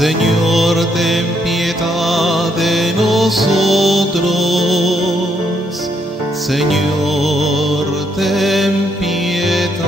Señor, ten piedad de nosotros. Señor, ten piedad.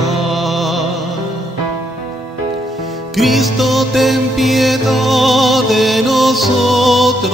Cristo, ten piedad de nosotros.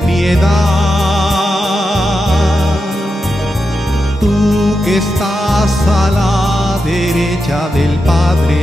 piedad. Tú que estás a la derecha del Padre.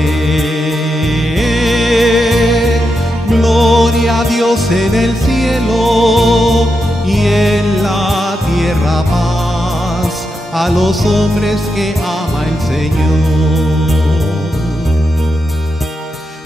Gloria a Dios en el cielo y en la tierra paz a los hombres que ama el Señor.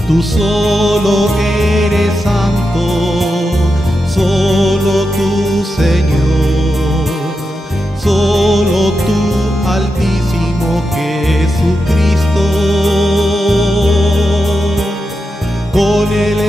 Tú solo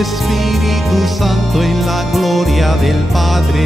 Espíritu Santo en la gloria del Padre.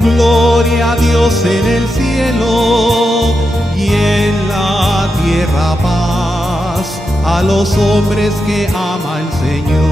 Gloria a Dios en el cielo y en la tierra paz a los hombres que ama el Señor.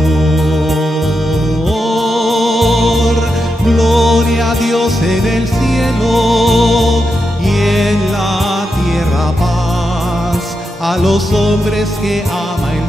Gloria a Dios en el cielo y en la tierra paz a los hombres que ama el.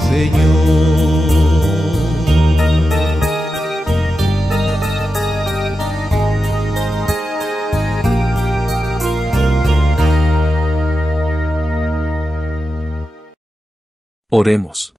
Oremos.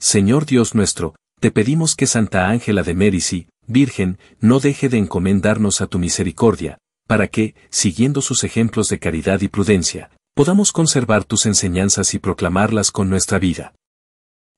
Señor Dios nuestro, te pedimos que Santa Ángela de Mérici, Virgen, no deje de encomendarnos a tu misericordia, para que, siguiendo sus ejemplos de caridad y prudencia, podamos conservar tus enseñanzas y proclamarlas con nuestra vida.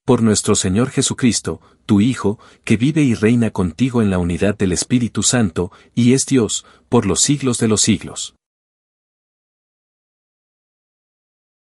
Por nuestro Señor Jesucristo, tu Hijo, que vive y reina contigo en la unidad del Espíritu Santo, y es Dios, por los siglos de los siglos.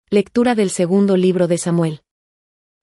Lectura del segundo libro de Samuel.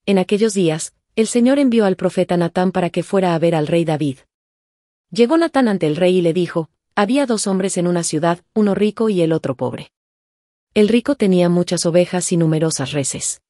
En aquellos días, el Señor envió al profeta Natán para que fuera a ver al rey David. Llegó Natán ante el rey y le dijo, había dos hombres en una ciudad, uno rico y el otro pobre. El rico tenía muchas ovejas y numerosas reses.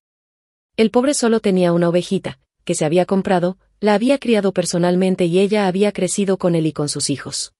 El pobre solo tenía una ovejita, que se había comprado, la había criado personalmente y ella había crecido con él y con sus hijos.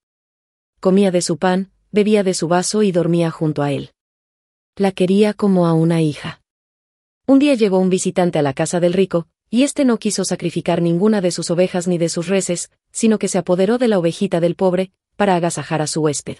Comía de su pan, bebía de su vaso y dormía junto a él. La quería como a una hija. Un día llegó un visitante a la casa del rico, y éste no quiso sacrificar ninguna de sus ovejas ni de sus reses, sino que se apoderó de la ovejita del pobre, para agasajar a su huésped.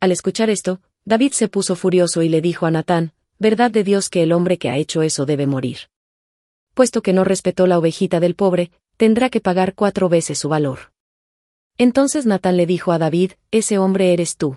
Al escuchar esto, David se puso furioso y le dijo a Natán, verdad de Dios que el hombre que ha hecho eso debe morir. Puesto que no respetó la ovejita del pobre, tendrá que pagar cuatro veces su valor. Entonces Natán le dijo a David, ese hombre eres tú.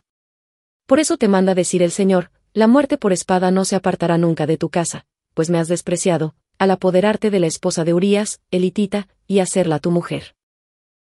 Por eso te manda decir el Señor, la muerte por espada no se apartará nunca de tu casa, pues me has despreciado, al apoderarte de la esposa de Urías, elitita, y hacerla tu mujer.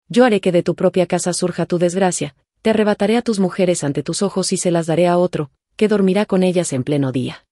Yo haré que de tu propia casa surja tu desgracia, te arrebataré a tus mujeres ante tus ojos y se las daré a otro, que dormirá con ellas en pleno día.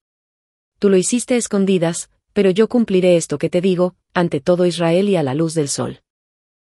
Tú lo hiciste escondidas, pero yo cumpliré esto que te digo, ante todo Israel y a la luz del sol.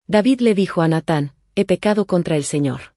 David le dijo a Natán, he pecado contra el Señor.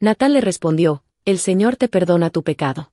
Natán le respondió, el Señor te perdona tu pecado.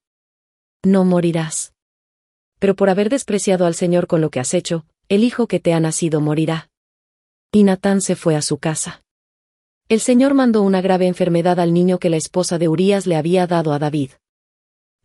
No morirás. Pero por haber despreciado al Señor con lo que has hecho, el hijo que te ha nacido morirá. Y Natán se fue a su casa. El Señor mandó una grave enfermedad al niño que la esposa de Urías le había dado a David.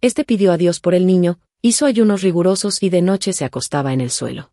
Este pidió a Dios por el niño, hizo ayunos rigurosos y de noche se acostaba en el suelo.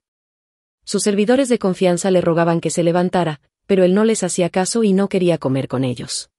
Sus servidores de confianza le rogaban que se levantara, pero él no les hacía caso y no quería comer con ellos.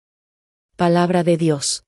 Palabra de Dios.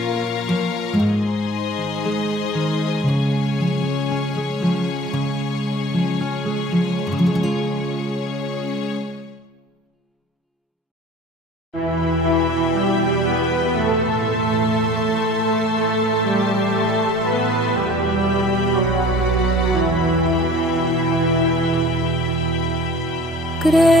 くれ。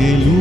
Aleluia.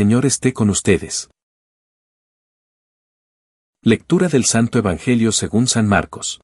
Señor esté con ustedes. Lectura del Santo Evangelio según San Marcos.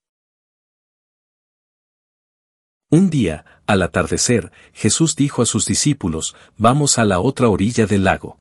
Un día, al atardecer, Jesús dijo a sus discípulos, Vamos a la otra orilla del lago.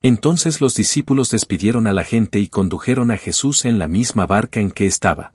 Entonces los discípulos despidieron a la gente y condujeron a Jesús en la misma barca en que estaba.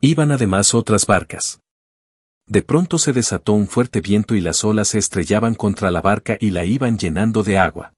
Iban además otras barcas. De pronto se desató un fuerte viento y las olas se estrellaban contra la barca y la iban llenando de agua.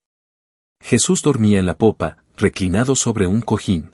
Jesús dormía en la popa, reclinado sobre un cojín.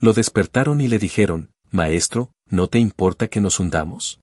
Lo despertaron y le dijeron, Maestro, ¿no te importa que nos hundamos?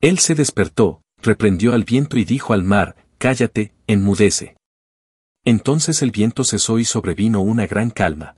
Él se despertó, reprendió al viento y dijo al mar, Cállate, enmudece. Entonces el viento cesó y sobrevino una gran calma.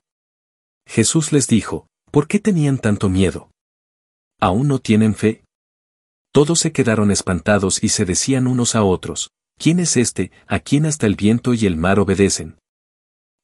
Jesús les dijo, ¿por qué tenían tanto miedo? ¿Aún no tienen fe? Todos se quedaron espantados y se decían unos a otros, ¿quién es este, a quien hasta el viento y el mar obedecen?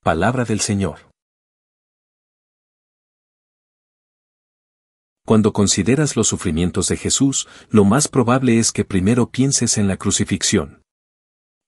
Palabra del Señor. Cuando consideras los sufrimientos de Jesús, lo más probable es que primero pienses en la crucifixión.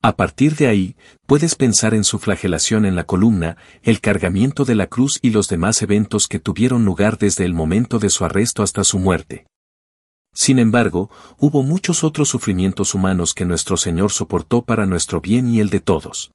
A partir de ahí, puedes pensar en su flagelación en la columna, el cargamiento de la cruz y los demás eventos que tuvieron lugar desde el momento de su arresto hasta su muerte. Sin embargo, hubo muchos otros sufrimientos humanos que nuestro Señor soportó para nuestro bien y el de todos.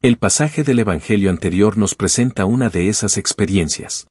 El pasaje del Evangelio anterior nos presenta una de esas experiencias.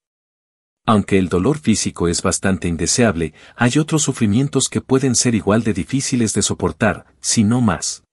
Aunque el dolor físico es bastante indeseable, hay otros sufrimientos que pueden ser igual de difíciles de soportar, si no más.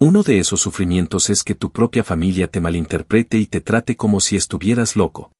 Uno de esos sufrimientos es que tu propia familia te malinterprete y te trate como si estuvieras loco.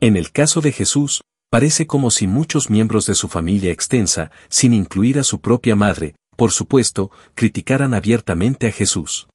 En el caso de Jesús, parece como si muchos miembros de su familia extensa, sin incluir a su propia madre, por supuesto, criticaran abiertamente a Jesús.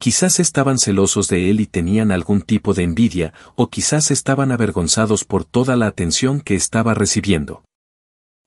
Quizás estaban celosos de él y tenían algún tipo de envidia, o quizás estaban avergonzados por toda la atención que estaba recibiendo.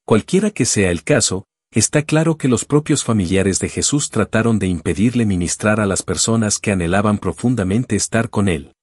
Cualquiera que sea el caso, está claro que los propios familiares de Jesús trataron de impedirle ministrar a las personas que anhelaban profundamente estar con él.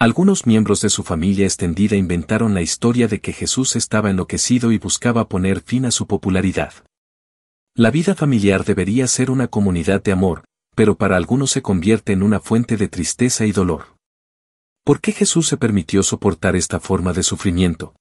Algunos miembros de su familia extendida inventaron la historia de que Jesús estaba enloquecido y buscaba poner fin a su popularidad. La vida familiar debería ser una comunidad de amor, pero para algunos se convierte en una fuente de tristeza y dolor. ¿Por qué Jesús se permitió soportar esta forma de sufrimiento?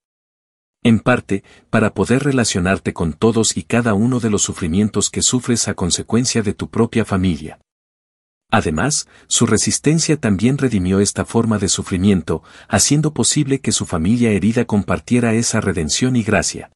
En parte, para poder relacionarte con todos y cada uno de los sufrimientos que sufres a consecuencia de tu propia familia. Además, su resistencia también redimió esta forma de sufrimiento, haciendo posible que su familia herida compartiera esa redención y gracia.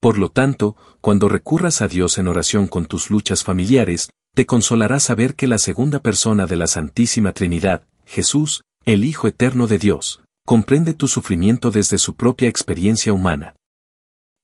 Por lo tanto, cuando recurras a Dios en oración con tus luchas familiares, te consolará saber que la segunda persona de la Santísima Trinidad, Jesús, el Hijo Eterno de Dios, comprende tu sufrimiento desde su propia experiencia humana.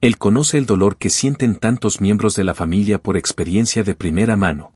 Él conoce el dolor que sienten tantos miembros de la familia por experiencia de primera mano.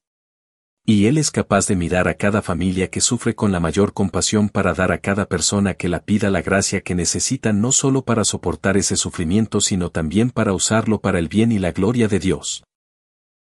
Y Él es capaz de mirar a cada familia que sufre con la mayor compasión para dar a cada persona que la pida la gracia que necesita no solo para soportar ese sufrimiento sino también para usarlo para el bien y la gloria de Dios.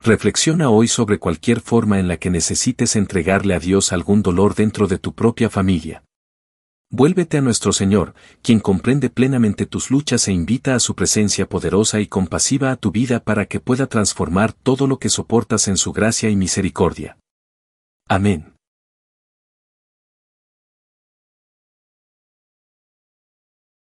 Reflexiona hoy sobre cualquier forma en la que necesites entregarle a Dios algún dolor dentro de tu propia familia. Vuélvete a nuestro Señor, quien comprende plenamente tus luchas e invita a su presencia poderosa y compasiva a tu vida para que pueda transformar todo lo que soportas en su gracia y misericordia. Amén.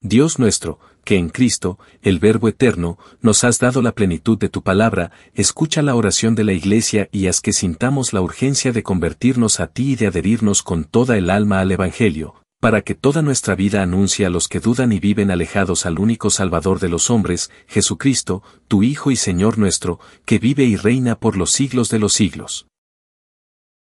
Dios nuestro, que en Cristo, el Verbo eterno, nos has dado la plenitud de tu palabra, escucha la oración de la Iglesia y haz que sintamos la urgencia de convertirnos a ti y de adherirnos con toda el alma al Evangelio, para que toda nuestra vida anuncie a los que dudan y viven alejados al único Salvador de los hombres, Jesucristo, tu Hijo y Señor nuestro, que vive y reina por los siglos de los siglos.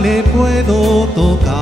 le puedo tocar.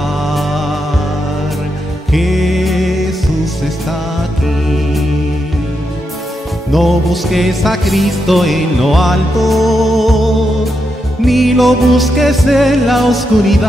Jesús está aquí. No busques a Cristo en lo alto ni lo busques en la oscuridad,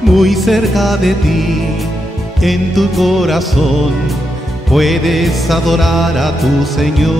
muy cerca de ti, en tu corazón, puedes adorar a tu Señor,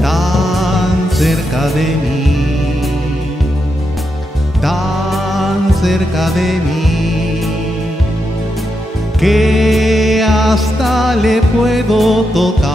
tan cerca de mí, cerca de mí, que hasta le puedo tocar.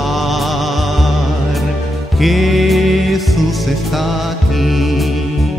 Jesús está aquí.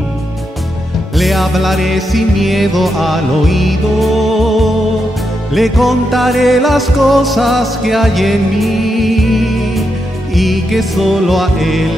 Le hablaré sin miedo al oído, le contaré las cosas que hay en mí y que solo a Él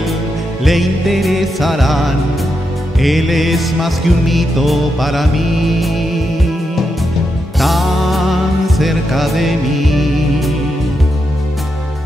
le interesarán. Él es más que un mito para mí, tan cerca de mí,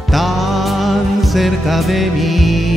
tan cerca de mí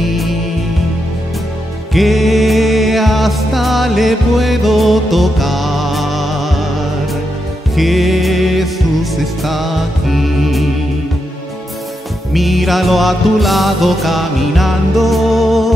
que hasta le puedo tocar. Jesús está aquí. Míralo a tu lado caminando,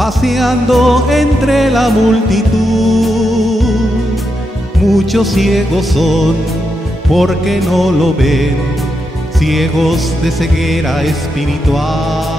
paseando entre la multitud. Muchos ciegos son porque no lo ven, ciegos de ceguera espiritual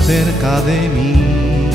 cerca de mí,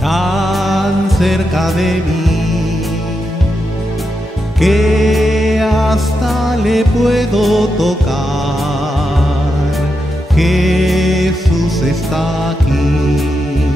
tan cerca de mí, que hasta le puedo tocar. Jesús está aquí.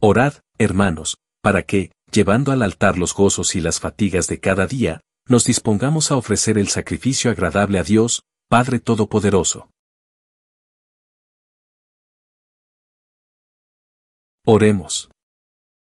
Orad, hermanos, para que, llevando al altar los gozos y las fatigas de cada día, nos dispongamos a ofrecer el sacrificio agradable a Dios, Padre Todopoderoso. Oremos.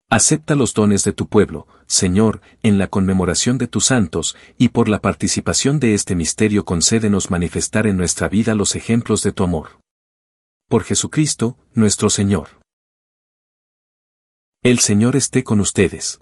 Acepta los dones de tu pueblo, Señor, en la conmemoración de tus santos, y por la participación de este misterio concédenos manifestar en nuestra vida los ejemplos de tu amor. Por Jesucristo, nuestro Señor. El Señor esté con ustedes.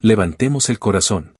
Levantemos el corazón.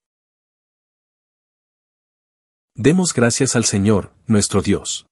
Demos gracias al Señor, nuestro Dios.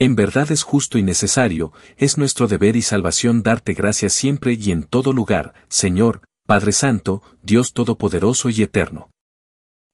En verdad es justo y necesario, es nuestro deber y salvación darte gracias siempre y en todo lugar, Señor, Padre Santo, Dios Todopoderoso y Eterno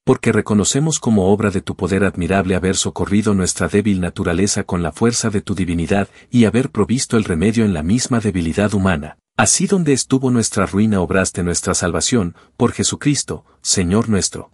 porque reconocemos como obra de tu poder admirable haber socorrido nuestra débil naturaleza con la fuerza de tu divinidad y haber provisto el remedio en la misma debilidad humana. Así donde estuvo nuestra ruina obraste nuestra salvación, por Jesucristo, Señor nuestro.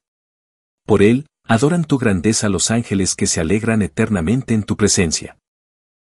Por Él, adoran tu grandeza los ángeles que se alegran eternamente en tu presencia.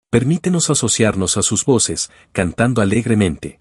Permítenos asociarnos a sus voces, cantando alegremente.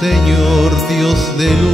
Señor Dios del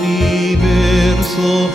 universo,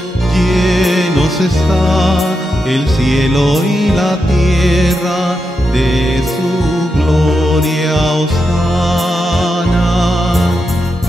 llenos está el cielo y la tierra de su gloria. Osana,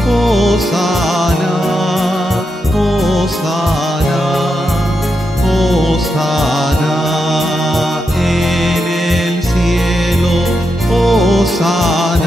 Osana, Osana, Osana en el cielo, Osana.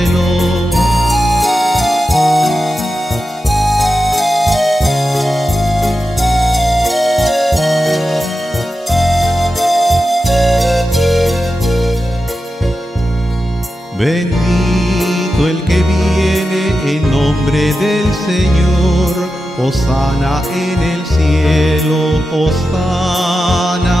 Del Señor, Osana en el cielo, Osana,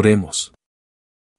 Oremos.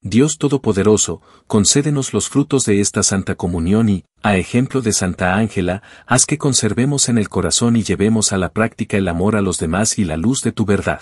Dios Todopoderoso, concédenos los frutos de esta Santa Comunión y, a ejemplo de Santa Ángela, haz que conservemos en el corazón y llevemos a la práctica el amor a los demás y la luz de tu verdad.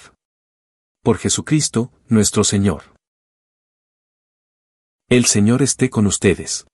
Por Jesucristo, nuestro Señor. El Señor esté con ustedes.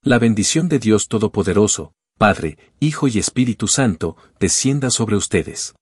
La bendición de Dios Todopoderoso, Padre, Hijo y Espíritu Santo, descienda sobre ustedes.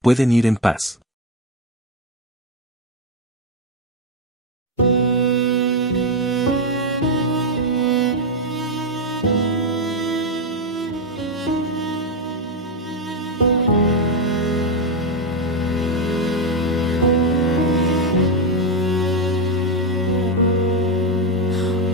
Pueden ir en paz.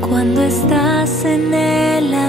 Cuando estás en el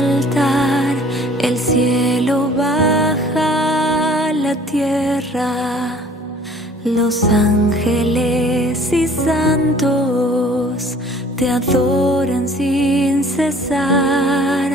tierra. Los ángeles y santos te adoran sin cesar.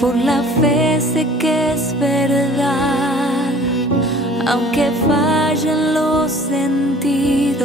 Por la fe sé que es verdad, aunque fallen los sentidos,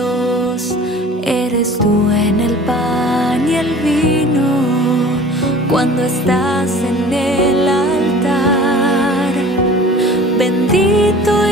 eres tú en el pan y el vino. Cuando estás en el altar, bendito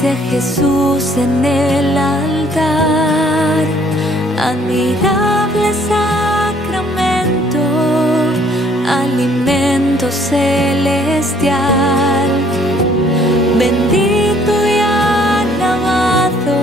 Jesús en el altar, admirable sacramento, alimento celestial. Bendito y alabado,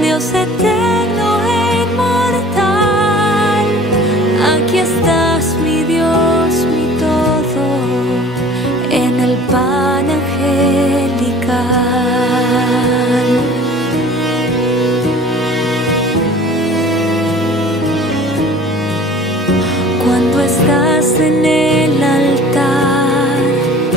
Dios eterno.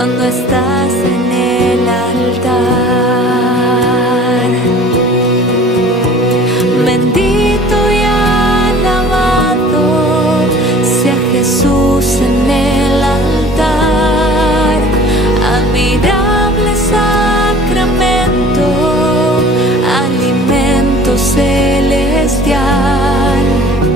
cuando estás en el altar.